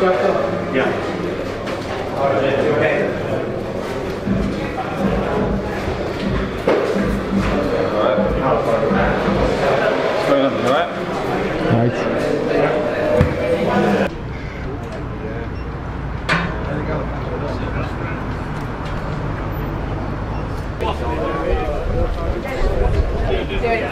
What's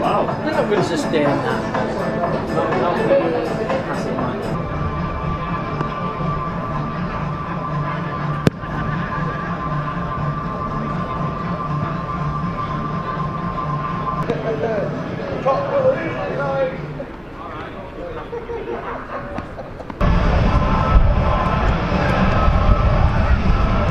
Wow. They're not going to sustain